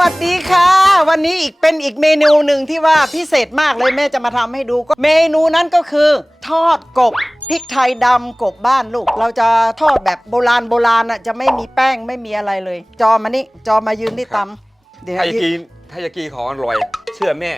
วัสดีค่ะ วันนี้อีกเป็นอีกเมนูหนึ่งที่ว่าพิเศษมากเลยแม่จะมาทำให้ดูก็เมนูนั้นก็คือ ทอดกบพริกไทยดำกบบ้านลูก เราจะทอดแบบโบราณโบราณอะจะไม่มีแป้งไม่มีอะไรเลย จอมานี่จอมายืนที่ตำเดี๋ยวถ้าอยากกินถ้าอยากกินของอร่อย เชื่อแม่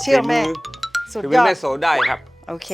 เชื่อแม่ฝีสุดถือยเป็นอดแม่โสได้ครับ โอเค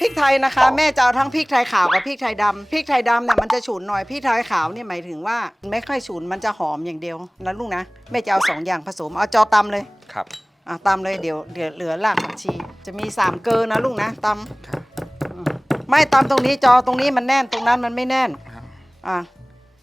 พริกไทยนะคะ แม่จะเอาทั้งพริกไทยขาวกับพริกไทยดำพริกไทยดำเนี่ยมันจะฉุนหน่อยพริกไทยขาวเนี่ยหมายถึงว่าไม่ค่อยฉุนมันจะหอมอย่างเดียวนะลูกนะแม่จะเอาสองอย่างผสมเอาจอตำเลยครับ อะตำเลยเดี๋ยวเดี๋ยวเหลือรากผักชี จะมีสามเกลอนะลูกนะตครับำอืมไม่ตำตรงนี้จอตรงนี้มันแน่นตรงนั้นมันไม่แน่นครับ อะ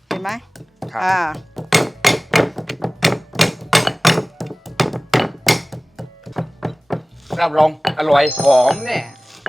เห็นไหม ครับอ่า รับรองอร่อยหอมแน่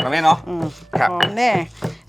มาแม่เนาะ อืมครับ หอมแน่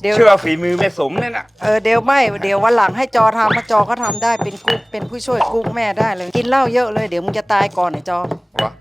เดี๋ยว เชื่อฝีมือแม่สมเนี่ยน่ะเออเดี๋ยวไม่ เดี๋ยววันหลังให้จอทำถ้าจอก็ทำได้เป็นกุ๊กเป็นผู้ช่วยกุ๊กแม่ได้เลย กินเหล้าเยอะเลยเดี๋ยวมึงจะตายก่อนไอ้จอวะ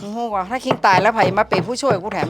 มึงหัวถ้าคิงตายแล้วไผ่มาเป็นผู้ช่วยกูแถม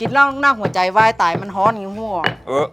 กินเหล้าหน้าหัวใจวายตายมันฮ้อนยิงหัวเออ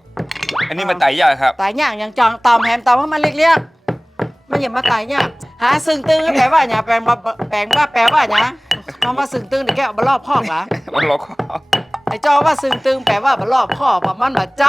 อันนี้มันไต่ยากครับ ตายยากอย่างจังตามแฮมตามให้มันเรียกๆมันอย่ามาตายยากหาซึ่งตึงแปลว่าอย่าแปลงว่าแปลงว่าแปลว่าอย่าคำว่าซึ่งตึงเดี๋ยวแกเอาบรอบพ่อกเหรอมันรอขอไอ้จอว่าซึ่งตึงแปลว่าบรอบพ่อปะมันแบบใจ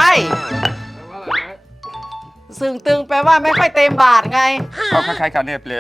ซึ่งตึงแปลว่าไม่ค่อยเต็มบาทไง เขาคล้ายๆกันเนี่ยเปลย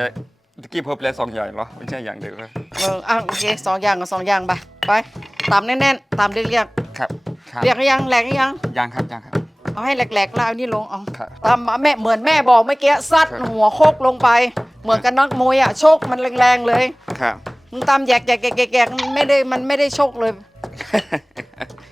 ตะกี้เพิ่มเปลยสองอย่างเหรอ ไม่ใช่อย่างเดียวเลยเอออะโอเคสองอย่างกับสองอย่างไปไปตามแน่นๆตามเรียกครับครับๆเรียกหรือยังแหลกหรือยัง ยังครับยังครับ เอาให้แหลกๆแล้วเอานี่ลงเอาครับ ตามแม่เหมือนแม่บอกเมื่อกี้ซัดครับหัวโคกลงไป เหมือนกับนักมวยอะโชกมันแรงๆเลย ครับ มึงตามแยกแยกแยกแยกแยกมันไม่ได้มันไม่ได้โชกเลย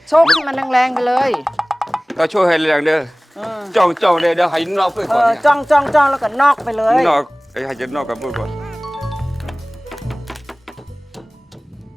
โชกให้มันแรงๆไปเลยก็ช่วยให้เรื่องเด้อเออจ้องจ้องเลยเดี๋ยวให้นอกไปเอก่อนอเนี่ยจ้องจ้องจ้องแล้วก็นอกไปเลย นอกไอ้ให้จะนอกกับมือก่อน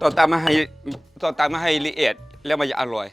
ต่อตามมาให้ต่อตามมาให้ละเอียดแล้วมันจะอร่อย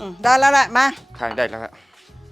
อืมได้แล้วแหละมาขายได้แล้วครับ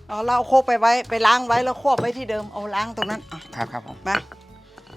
เอาเราโคกไปไว้ไปล้างไว้แล้วควบไว้ที่เดิมเอาล้างตรงนั้นอะครับครับผมมา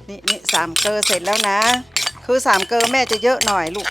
นี่นี่สามเกลอเสร็จแล้วนะ คือสามเกลอแม่จะเยอะหน่อยลูก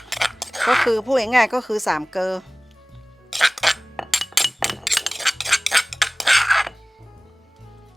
ก็คือพูดง่ายๆก็คือสามเกลอ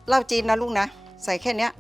เหล้าจีนนะลูกนะ ใส่แค่เนี้ย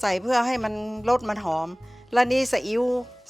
ใส่เพื่อให้มันรสมันหอม แล้วนี่ซีอิ๊ว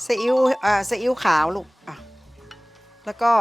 ซีอิ๊วอ่าซีอิ๊วขาวลูกอะแล้วก็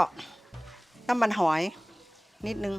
น้ำมันหอยนิดนึง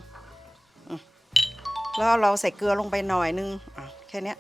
แล้วเราใส่เกลือลงไปหน่อยนึงอะแค่เนี้ย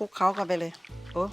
ลุกเคล้ากันไปเลยโอ้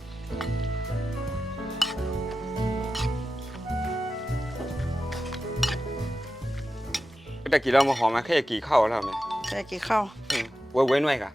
แต่กี่เรามาหอมมาแค่กี่เข้าแล้วไหมใส่กี่ข้าวอืมไว้ไว้หน่อยกะ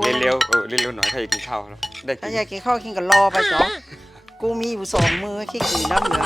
ไม่เร็วๆเออเร็วๆหน่อยแค่กี่เข้าแล้วได้ถ้ากี่อยากกี่ข้าวกินก็รอไปจ้ะกูมีอยู่สองมือขี้กี่น้ำเหลือ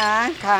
นี่นะค่ะ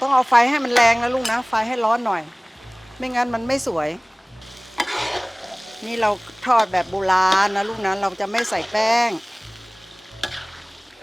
ต้องเอาไฟให้มันแรงนะลูกนะ ไฟให้ร้อนหน่อย ไม่งั้นมันไม่สวย นี่เราทอดแบบโบราณนะลูกนะเราจะไม่ใส่แป้ง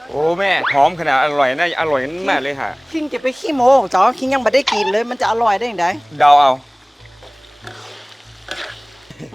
โอ้แม่หอมขนาดอร่อยน่าอร่อยมากเลยค่ะ คิงจะไปขี้โมจ๋อคิงยังไม่ได้กินเลยมันจะอร่อยได้ยังไงเดาเอา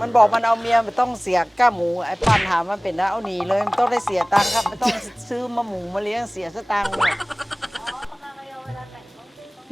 มันบอกมันเอาเมียมันต้องเสียก้าหมูไอ้ปันถามมันเป็นนะเอาหนีเลยมันต้องได้เสียตังค์ครับไม่ต้องซื้อมาหมูมาเลี้ยงเสียสตังค์เนี่ย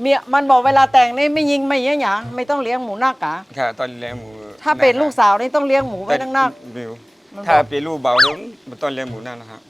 เมียมันบอกเวลาแต่งนี่ไม่ยิงไม่เยี่ยหยาไม่ต้องเลี้ยงหมูนักกะค่ะตอนเลี้ยงหมูถ้าเป็นลูกสาวนี่ต้องเลี้ยงหมูไว้นักนักบิวมันบอกถ้าเป็นลูกเบาแล้วมันต้องเลี้ยงหมูนั่นนะครับ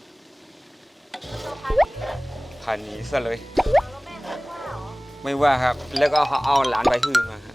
พันหนี้ซะเลยไม่ว่าครับ แล้วก็เขาเอาหลานไปฮือมาครับ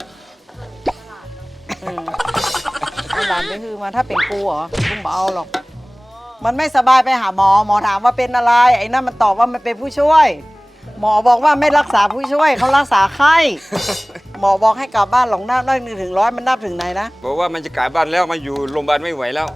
เอาหลานไปคือมาถ้าเป็นกูเหรอกูบอกเอาหรอก มันไม่สบายไปหาหมอ หมอถามว่าเป็นอะไร ไอ้นั่นมันตอบว่ามันเป็นผู้ช่วย หมอบอกว่าไม่รักษาผู้ช่วยเขารักษาไข้ หมอบอกให้กลับบ้านหลงนับนับหนึ่งถึงร้อยมันนับถึงไหนนะบอกว่ามันจะกลับบ้านแล้วมาอยู่โรงพยาบาลไม่ไหวแล้ว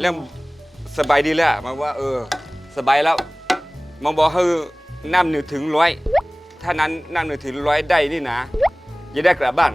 เริ่มสบายดีแล้วมาว่า เออ สบายแล้วมาบอกให้น้ำหนึ่งถึงร้อยถ้านั้นน้ำหนึ่งถึงร้อยได้นี่นะจะได้กลับบ้าน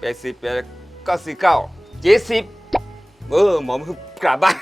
แปดสิบแปด เก้าสิบเก้าเจ็ดสิบเออหมอมันคือกลับบ้าน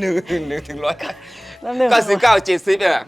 หนึ่งหนึ่งถึงร้อยแล้วหนึ่งเก้าสิบเก้าเจ็ดสิบเนี่ย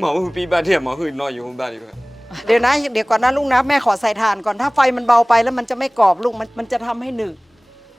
หมอมันคือปีบ้านเนี่ยหมอคือนอนอยู่บ้านอยู่ครับเดี๋ยวนะเดี๋ยวก่อนนะลูกนะแม่ขอใส่ถ่านก่อนถ้าไฟมันเบาไปแล้วมันจะไม่กรอบลูกมันมันจะทำให้หนึบ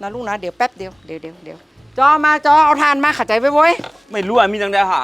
นะลูกนะเดี๋ยวแป๊บเดียวเดี๋ยวเดี๋ยวเดี๋ยวจอมาจอเอาถ่านมาขัดใจไว้ไว้ยไม่รู้อะมีจังได้ฮะ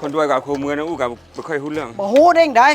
คนด้วยกับคนเมืองนะอู้กับไม่ค่อยรู้เรื่องบอกฮู้เด้งได้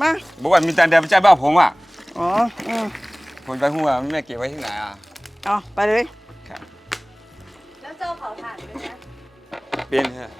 มาบอกว่ามีจังได้ไม่ใช่บ้าผมอะอ๋ออืม ผมไปหัวแม่เก็บไว้ที่ไหนอะเอาไปเลยครับแล้วเจ้าเผาถ่านด้วยนะเป็นฮะ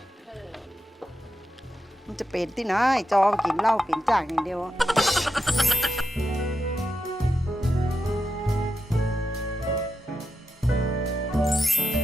มันจะเป็นที่ไหนจอกินเหล้ากินจากอย่างเดียวอะ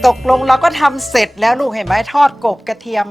ตกลงเราก็ทำเสร็จแล้วลูกเห็นไหมทอดกบกระเทียม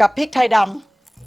กับพริกไทยด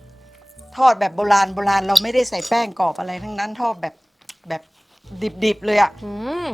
ำทอดแบบโบราณโบราณเราไม่ได้ใส่แป้งกรอบอะไรทั้งนั้นทอดแบบแบบ ดิบๆเลยอะอืม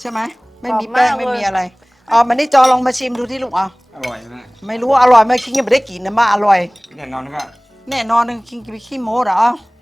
ใช่ไหมไม่มีกรอบมากแป้งไม่เลยมีอะไรเอามานี่จอลองมาชิมดูที่ลูกเอาอร่อยมากไม่รู้ว่าอร่อยไหมคิงยังไม่ได้กินนะมาอร่อย แน่นอนนะครับแน่นอนนึงคิงกินไปขี้โม้เหรอ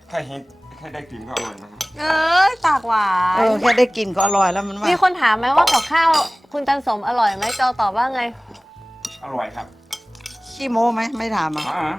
แค่เห็นแค่ได้กลิ่นก็อร่อยนะครับเอ้ยปากหวาเอนอแค่ได้กินก็อร่อยแล้วมันว่า มีคนถามไหมว่ากับข้าวคุณจันสมอร่อยไหมเจ้าตอบว่าไง อร่อยครับขี้โม้ไหมไม่ถามอะอ่า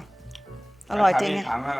อร่อยจริงไงถามว่า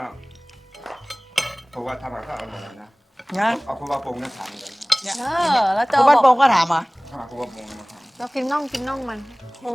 เพราะว่าทำกับข้าวอร่อยนะ นะเอาคุณว่าปรุงนะถามเลยนะเออแล้วคุเจ้าณบบ้านอกโปงก็ถามอะถ้าคุณว่าปรุงนะครัเรากินน่องกินน่องมันอื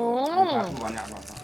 มบทุกวันเนี่ยอร่อยครับ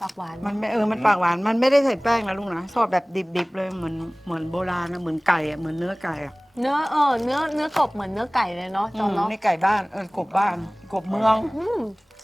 ปากหวานมันไม่เออมันปากหวานมันไม่ได้ใส่แป้งนะลูกนะทอดแบบดิบๆเลยเหมือนเหมือนโบราณนะเหมือนไก่อะเหมือนเนื้อไก่อะเนื้อเออเนื้อเนื้อกบเหมือนเนื้อไก่เลยเนาะอืเจ้ามเนาะไม่ไก่บ้านเออกบบ้านกบเมือง อืม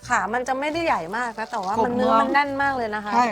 ขามันจะไม่ได้ใหญ่มากนะแต่ว่ากบมันเนื้อเมือง มันแน่นมากเลยนะคะใช่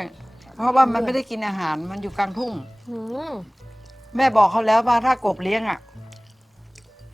เพราะว่ามันไม่ได้กินอาหารมันอยู่กลางทุ่ง อืม แม่บอกเขาแล้วว่าถ้ากบเลี้ยงอะ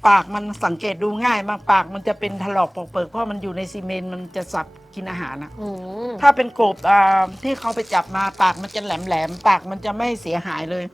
ปากมันสังเกตดูง่ายมากปากมันจะเป็นถลอกปอกเปิกเพราะมันอยู่ในซีเมนต์มันจะสับกินอาหารอะ อืมถ้าเป็นกบอ่าที่เขาไปจับมาปากมันจะแหลมแหลมๆปากมันจะไม่เสียหายเลย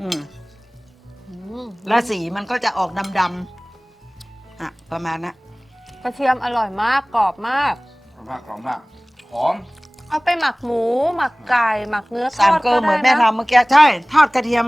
อืม อืมและสีมันก็จะออกดำๆอะ ประมาณนะกระเทียมอร่อยมากกรอบมากกรอบมากกรอบมากหอมเอาไปหมักหมู หมักไก่ หมักเนื้อทสามอดเกลือเหมือนได้แม่นะทำเมื่อกี้ใช่ ทอดกระเทียม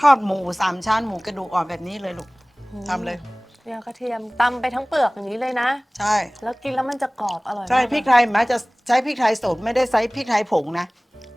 ทอดหมูสามชั้นหมูกระดูกอ่อนแบบนี้เลยลูกทำเลยเทียมกระเทียมตำไปทั้งเปลือกอย่างนี้เลยนะ ใช่ แล้วกินแล้วมันจะกรอบอร่อยใช่มากพริกไทยแม้จะใช้พริกไทยสดไม่ได้ใช้พริกไทยผงนะ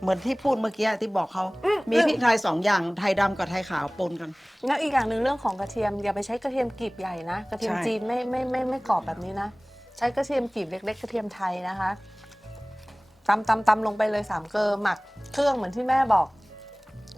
เหมือนที่พูดเมื่อกี้ที่บอกเขา มีพริกไทยสองอย่างไทยดำกับไทยขาวปนกัน แล้วอีกอย่างหนึ่งเรื่องของกระเทียมอย่าไปใช้กระเทียมกลีบใหญ่นะกระเทียมใช่ จีนไม่ไม่ไม่ไม่กรอบแบบนี้นะ ใช้กระเทียมกลีบเล็ก ๆ กระเทียมไทยนะคะตำตำตำลงไปเลยสามเกลอหมักเครื่องเหมือนที่แม่บอก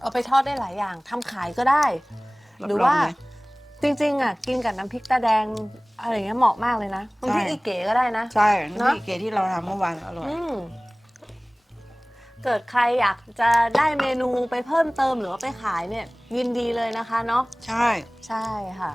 เอาไปทอดได้หลายอย่างทำขายก็ได้ หรือว่าบงเลย จริงๆอะกินกับน้ำพริกตาแดงอะไรอย่างเงี้ยเหมาะมากเลยนะน้ำพริกใช่ อีเก๋ก็ได้นะ ใช่เนอะ นี่เกที่เราทำเมื่อวานอร่อย อืมเกิดใครอยากจะได้เมนูไปเพิ่มเติมหรือว่าไปขายเนี่ย ยินดีเลยนะคะเนาะ ใช่ ใช่ค่ะ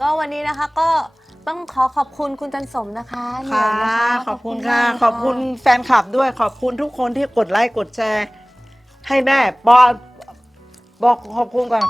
ก็วันนี้นะคะก็ต้องขอขอบคุณคุณจันสมนะคะเหนื่ค่ะอยนะคะขอบคุณค่ะ มากขอบคุณแฟนคลับด้วย ขอบคุณทุกคนที่กดไลค์ กดแชร์ ให้แม่บอก บอกขอบคุณก่อน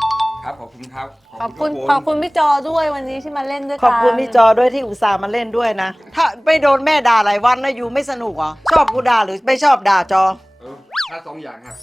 ครับขอบคุณครับขอบคุณทุกนขอบคุณพี่จอด้วยวันนี้ที่มาเล่นด้วยขกันอบคุณพี่จอด้วยที่อุตส่าห์มาเล่นด้วยนะ ถ้าไม่โดนแม่ด่าหลายวันนะอยู่ไม่สนุกเหรอ ชอบกูด่าหรือไม่ชอบด่าจอ เออถ้าสองอย่างครับ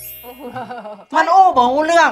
มันโอ้บอกเรื่อง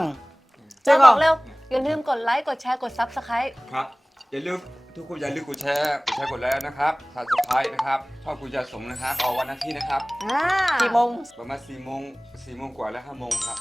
จอบอกเร็วอย่าลืมกดไลค์กดแชร์กดซับสไครต์ครับอย่าลืม ทุกคนอย่าลืมกดแชร์กดแชร์กดไลค์นะครับสับสไครต์นะครับชอบคุณจะสมนะครับเอาวันอาทิตย์นะครับอ่ากี่โมงประมาณสี่โมงสี่โมงกว่าและห้าโมงครับ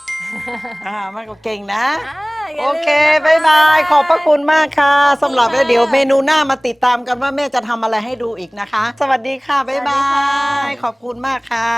อ่ามันก็เก่งนะ อ่าย่าโอลืมเคนะคะบายบาย ขอบพระคุณมากค่ะสำหรับขอบคุณค่ะ เดี๋ยวเมนูหน้ามาติดตามกันว่าแม่จะทำอะไรให้ดูอีกนะคะ สวัสดีค่ะบ๊ายบาสวัสดีค่ะยขอบคุณมากค่ะ